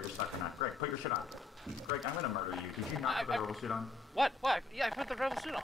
you're stuck or not. Greg, put your shit on. Greg, I'm gonna murder you. Did you not I- put the I- rebel suit on? What? What? Yeah, I put the rebel suit on.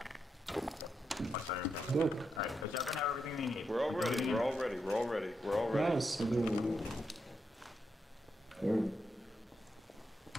Oh, sorry. Okay. Good. Alright, is y'all gonna have everything you need? We're all ready. We're all ready. We're all ready. We're all ready. Yes, I do.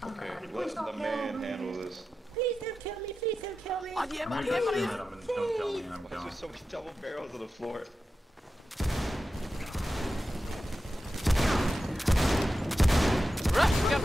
Okay, let the man handle this. Please don't kill me, please don't kill me. Oh yeah, I'm buddy, gonna yeah, get buddy. some of them and don't kill me and I'm Why is going. so many double barrels on the floor? Rush, we got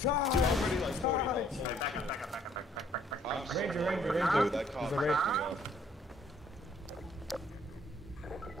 Dude, I'm already like 40 Alright, back up, back up, back up, back, back, back, back, back. I'm Ranger, sorry. Ranger, Ranger. Dude, that cost me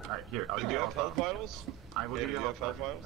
Alright, here, I'll Do give you you have health health. vitals? I will Yeah, give do you you have health. health vitals?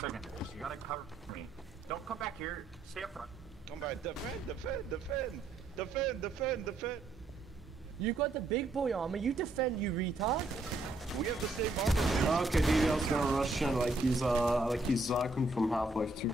Second, you gotta cover me. Don't come back here. Stay up front. Come back. Defend, defend, defend. Defend, defend, defend. You got the big boy armor. You defend, you retard. We have the same armor. Okay, DDL's gonna rush in like he's uh like he's Zakun from Half-Life 2.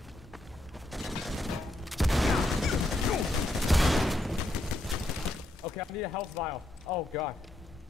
Okay, I need a health vial. Oh god.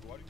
What?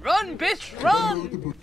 Run, bitch, run!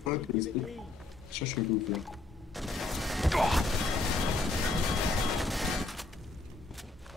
Shush your goofy.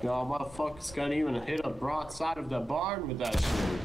No, motherfuckers can't even hit a broadside of the barn with that shit.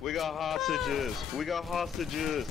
We got hostages. We got hostages.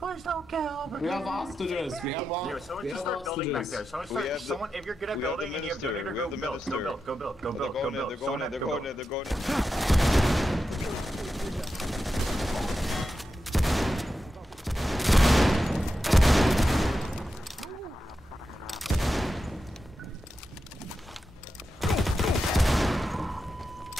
We have hostages. We have, ho- Here, someone we just start building back there. Someone start, the- someone, if you're good at we have the building and you have minister, donator, we go have the build, go build, go build, go They're build, going in. They're going in. They're going in. They're going in.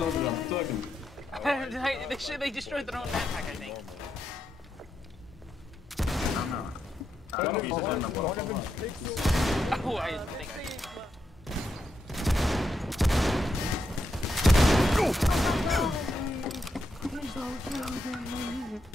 I'm a stubborn, I'm they, they, should- they destroyed their own backpack, I think. I don't know. I don't know if he's in the One of them Oh, I think I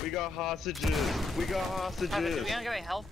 We got hostages. We got Travis, hostages. do we gonna get any health?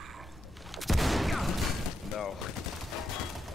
No. I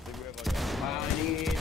think we have like a- I need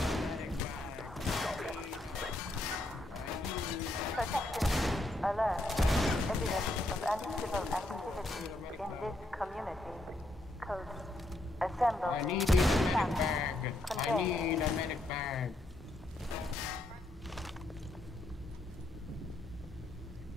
Alert. Evidence of anti-civil activity in this community. Code. Assemble. I need a medic bag. I need a medic bag.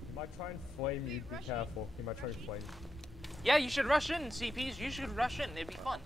He might try and flame you. Be careful. He might try and flame you. Yeah, you should rush in, CPs. You should rush in. It'd be fun.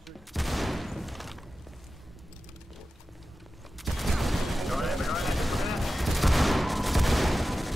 Go ahead, go ahead, go ahead.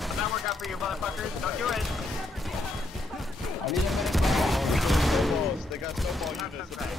How'd that work out for you, motherfuckers? Don't do it. I need a medic bag. Snowballs. They got snowball Not units. the best.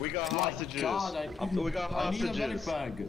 We got My hostages. God, I, we got I need a medic hostages. bag.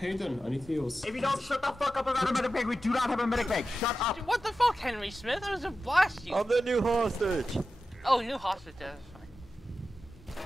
Hayden, I need heals. If you don't shut the fuck up about a medic bag, we do not have a medic bag. Shut up. What the fuck, Henry Smith? I was gonna blast you. I'm the new hostage. oh, new hostage. That's fine.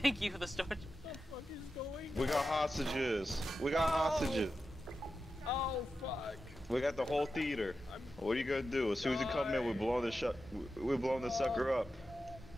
Thank you for the storage. We got hostages. We got hostages. Oh fuck. We got the whole theater. What are you gonna do? As soon as you come in, we're blowing the shut. We're blowing the sucker up.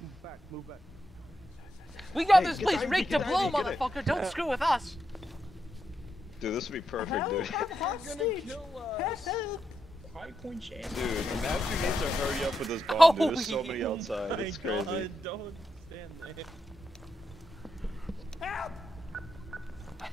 Move back, move back. We got Hey, this place Ivy, rigged to get blow, Ivy, get it. motherfucker. Don't uh. screw with us. Dude, this would be perfect, dude. Hostage. High point shit. Dude, Matthew needs to hurry up with his bomb, Oh, dude. There's so many yeah. Oh, outside. It's crazy. don't stand there.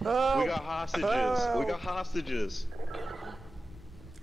We got hostages. We got hostages.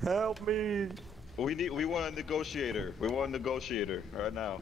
Help me. We need. We want a negotiator. We want a negotiator right now.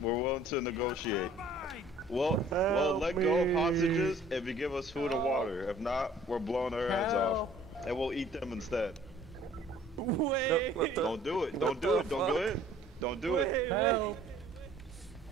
We're willing to negotiate. Well, well, Help let go of hostages if you give us food and water. If not, we're blowing our heads off, and we'll eat them instead. Wait. Don't do it. Don't do it. Don't do it. Don't do it. Help.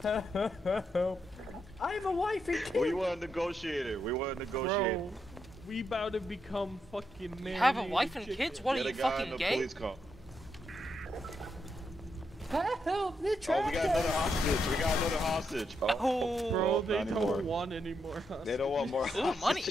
Help. I have a wife and kids. We want a negotiator. We want a negotiator. Bro, we about to become fucking married. Have a wife and kids? What are Get a you guy in fucking the gay? police car. Help! They're Oh, we got another hostage. We got another hostage. Oh, Oh. Bro, they not anymore. don't want any more. hostages. They don't want more hostages. Ooh, money.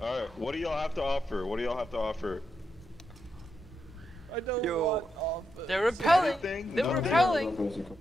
All right, what do y'all have to offer? What do y'all have to offer? I don't Yo. want office. They're repelling. Anything? They're Nothing? repelling.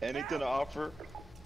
Anything to offer?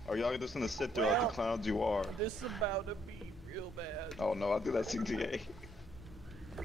Are y'all just gonna sit there like the Well- clowns you are? This is about to be real bad. Oh no, I'll do that CTA. I'm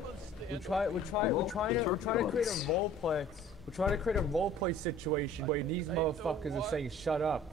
gonna We're trying. We're trying. We're trying to. We're trying to create a role play. We're trying to create a role play situation where these motherfuckers are saying "shut up."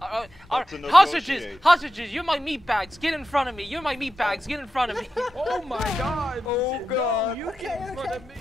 Uh, uh, uh, hostages, hostages, you're my meat bags. Get in front of me. You're my meat bags. Get in front of me. Oh my god! Oh, No, God. you came in front of me!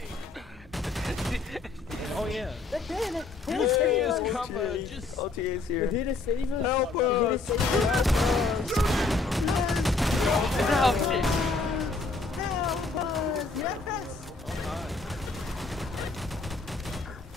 Oh yeah. They did it. You stay as just... OTA's They here. did it. Save us. Help They did it, us. save us. oh, shit.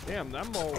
Damn, that mole.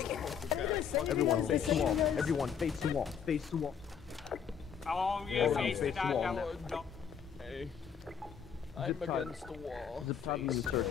Everyone face the wall. Everyone face the wall. Face the wall. Oh, yeah, Everyone face face the the wall. no, no. Hey. I'm Zip against the wall. Zip tie me Face. the search.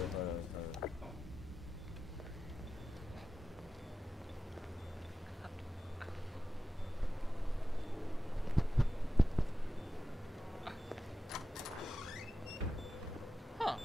Huh.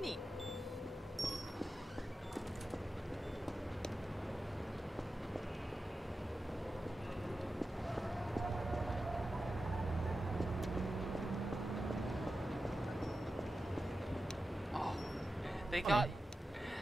Neat. Oh, they got.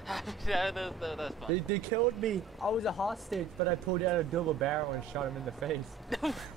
that, that, that, that's fun. They, they killed me. I was a hostage, but I pulled out a double barrel and shot him in the face.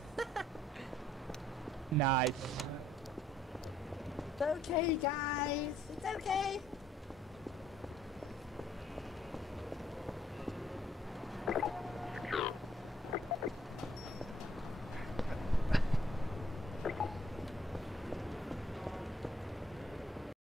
Nice. It's okay, guys. It's okay.